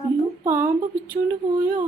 അയ്യോ പാമ്പ് പിച്ചോണ്ട് പോയോ?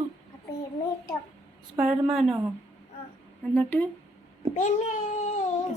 സ്പൈഡർമാനോ? എന്നിട്ട്?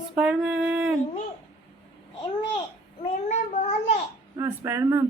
സ്പൈഡർമാൻ. ആ സ്പൈഡർമാൻ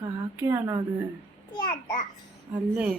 കാക്കയാണോ അത്? അല്ലേ?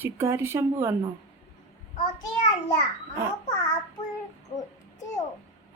ശിക്കാരി ശംഭു വന്നോ? കുത്തിയോ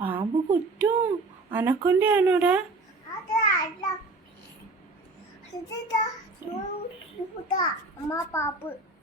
പാമ്പ് കുറ്റും അനക്കൊണ്ടയാണോടാ?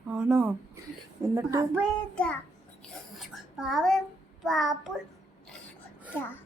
ആണോ? എന്നിട്ട്?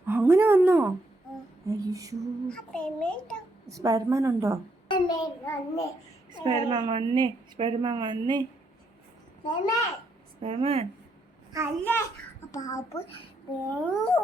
അങ്ങനെ വന്നോ? സ്പൈഡർമാൻ ഉണ്ടോ? സ്പൈഡർമാൻ വന്നേ. സ്പൈഡർമാൻ വന്നേ. സ്പൈഡർമാൻ. അല്ലേ പാപ്പ് വീണു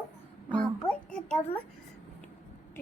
പാപ്പ് തത്തമ്മ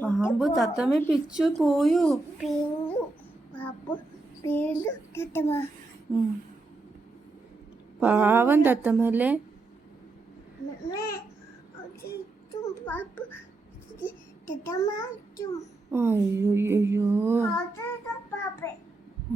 പാമ്പ് തത്തമ്മ പിച്ചു പോയോ? വീണു പാപ്പ് വീണു തത്തമ്മ. പാവം തത്തമ്മ ചുറ്റും അയ്യോ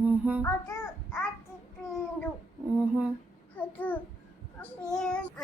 ആഹാ, ആഹാ.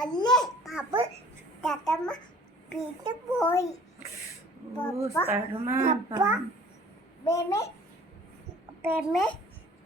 അല്ലേ? പാപ്പ തത്തമ്മ വീട്ടിൽ പോയി.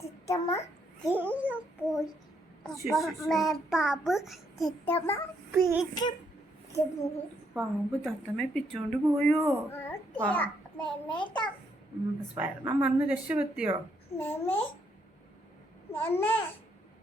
ചിറ്റമ്മ പോയി പാപ്പ് ചിറ്റമ്മ വീട്ടിൽ പാമ്പ് തത്തമ്മ പിച്ചോണ്ട് പോയോ. സ്പൈഡർമാൻ വന്ന് മേമേ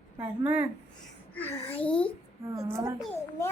സ്പൈഡർമാൻ ഹായ് ആ, പിന്നെ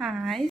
ഹായ്